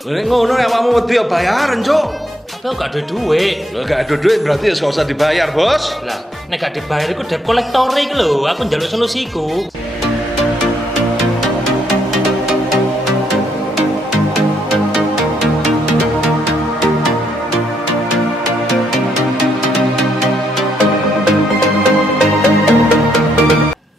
Nek ngono nek awakmu wedi ya bayaran, Cuk. Tapi aku gak ada duit. Lah gak ada duit berarti ya gak usah dibayar, Bos. Lah, nek gak dibayar iku debt collector iki lho, aku njaluk solusiku.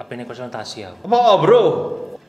HP ini konsultasi aku. Apa, Bro?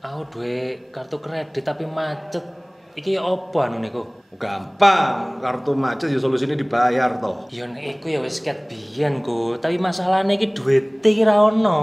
Aku duwe kartu kredit tapi macet. Iki opo anu niku? Gampang, kartu macet ya solusine dibayar toh. Ya nek iku ya wis ket biyen ku, tapi masalahnya iki duwite iki ra ono.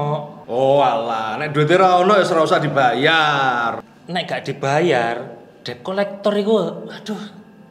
Oh alah, nek duitnya ra ono ya ora usah dibayar. Nek gak dibayar, debt collector iku aduh,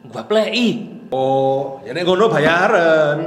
gua pleki. Oh, ya nek ngono bayaran.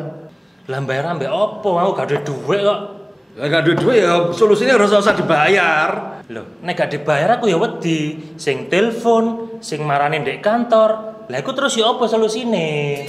Lah bayar ambek opo? Aku gak ada duit kok. Lah gak ada duit ya solusinya ora usah dibayar. Loh, nek gak dibayar aku ya wedi. Sing telepon, sing marani ndek kantor. Lah iku terus ya apa solusine?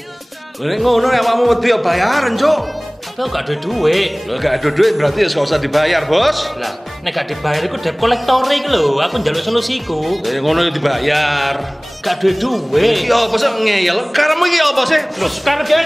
Lah nek ngono nek awakmu wedi ya bayaran, Cuk. Tapi aku gak ada duit. Lah gak ada duit berarti ya gak usah dibayar, Bos. Lah, nek gak dibayar iku debt collector iki lho, aku njaluk solusiku. Ya ngono ya dibayar. Gak ada duit. Iki apa sih ngeyel? Karemu iki apa sih? Loh, sekarang dia